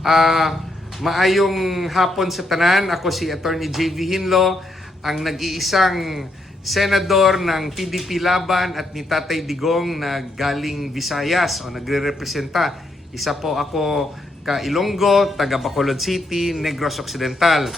Ah, maayong hapon sa tanan. Ako si Attorney JV Hinlo, ang nag-iisang senador ng PDP Laban at ni Tatay Digong na galing Visayas o nagre-representa. Isa po ako ka Ilonggo, taga Bacolod City, Negros Occidental.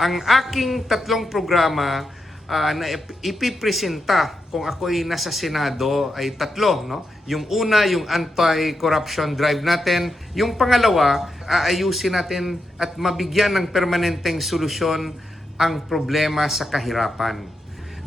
Ang aking tatlong programa ah, na ip- ipipresenta kung ako'y nasa Senado ay tatlo. No? Yung una, yung anti-corruption drive natin. Yung pangalawa, aayusin natin at mabigyan ng permanenteng solusyon ang problema sa kahirapan.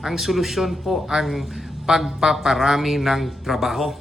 Ang solusyon po ang pagpaparami ng trabaho.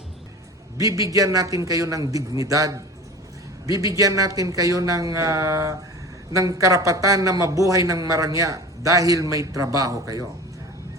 Bibigyan natin kayo ng dignidad. Bibigyan natin kayo ng ah, ng karapatan na mabuhay ng marangya dahil may trabaho kayo.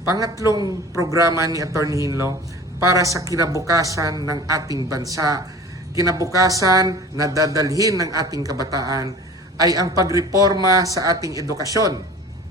Pangatlong programa ni Attorney Hinlo para sa kinabukasan ng ating bansa, kinabukasan na dadalhin ng ating kabataan ay ang pagreforma sa ating edukasyon.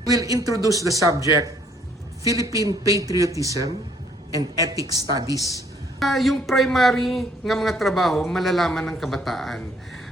We'll introduce the subject Philippine Patriotism and Ethics Studies. Ah, yung primary nga mga trabaho, malalaman ng kabataan.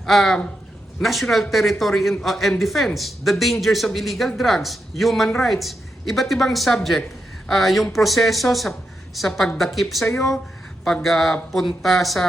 Ah, national territory and, uh, and defense, the dangers of illegal drugs, human rights, iba't ibang subject. Ah, yung proseso sa sa pagdakip sa iyo, pagpunta sa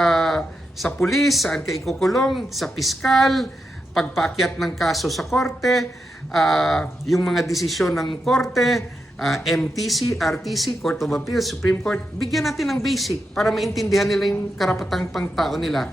sa pulis, saan ka ikukulong, sa piskal, pagpaakyat ng kaso sa korte, ah, yung mga desisyon ng korte, ah, MTC, RTC, Court of Appeals, Supreme Court, bigyan natin ng basic para maintindihan nila yung karapatang pangtao nila.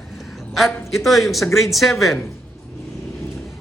At ito yung sa grade 7,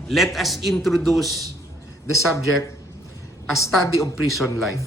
let us introduce the subject a study of prison life.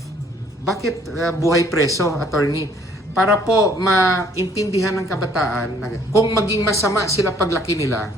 Bakit uh, buhay preso, attorney? Para po maintindihan ng kabataan na kung maging masama sila paglaki nila,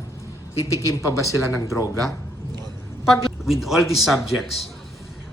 titikim pa ba sila ng droga? Pag with all these subjects,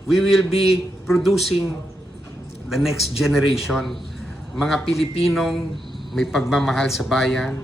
we will be producing the next generation, mga Pilipinong may pagmamahal sa bayan,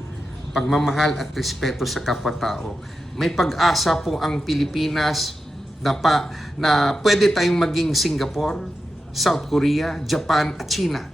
pagmamahal at respeto sa kapwa-tao. May pag-asa po ang Pilipinas na, pa, na pwede tayong maging Singapore, South Korea, Japan at China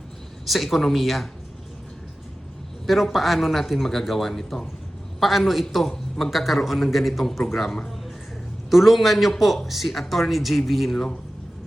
sa ekonomiya. Pero paano natin magagawa nito? Paano ito magkakaroon ng ganitong programa? Tulungan niyo po si Attorney JV Hinlo.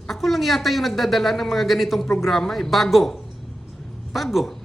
Ako lang yata yung nagdadala ng mga ganitong programa eh. Bago. Bago.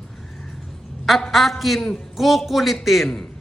At akin kukulitin.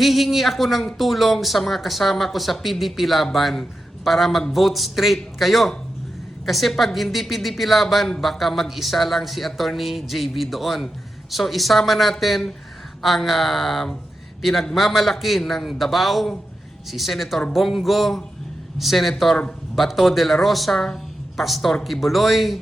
Hihingi ako ng tulong sa mga kasama ko sa PDP Laban para mag-vote straight kayo. Kasi pag hindi PDP Laban, baka mag-isa lang si Attorney JV doon. So isama natin ang ah, pinagmamalaki ng Davao, si Senator Bongo, Senator Bato de la Rosa, Pastor Kibuloy,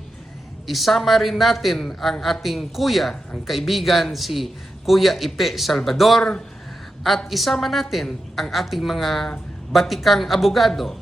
isama rin natin ang ating kuya, ang kaibigan si Kuya Ipe Salvador, at isama natin ang ating mga batikang abogado,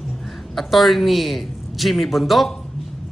Attorney Jimmy Bondok,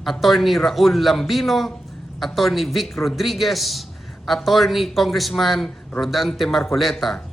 Attorney Raul Lambino, Attorney Vic Rodriguez, Attorney Congressman Rodante Marcoleta.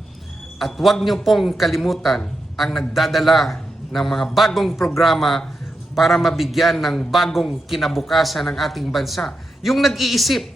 At huwag niyo pong kalimutan ang nagdadala ng mga bagong programa para mabigyan ng bagong kinabukasan ng ating bansa. Yung nag-iisip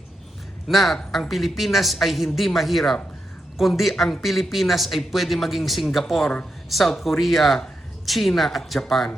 na ang Pilipinas ay hindi mahirap, kundi ang Pilipinas ay pwede maging Singapore, South Korea, China at Japan.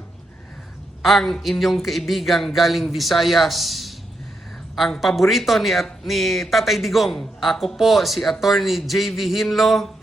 Ang inyong kaibigang galing Visayas, ang paborito ni, at, ni Tatay Digong. Ako po si Attorney JV Hinlo,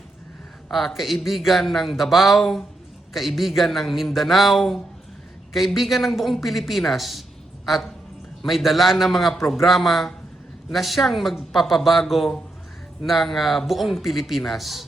ah, kaibigan ng Davao, kaibigan ng Mindanao, kaibigan ng buong Pilipinas at may dala ng mga programa na siyang magpapabago ng ah, buong Pilipinas.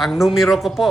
Ang numero ko po,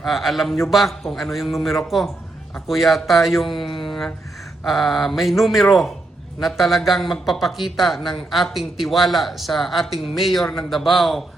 ah, alam nyo ba kung ano yung numero ko? Ako yata yung ah, may numero na talagang magpapakita ng ating tiwala sa ating mayor ng Davao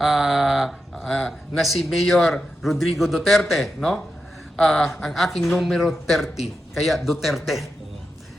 ah, ah, na si Mayor Rodrigo Duterte, no? Ah, ang aking numero 30, kaya Duterte.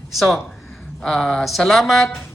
So, ah, salamat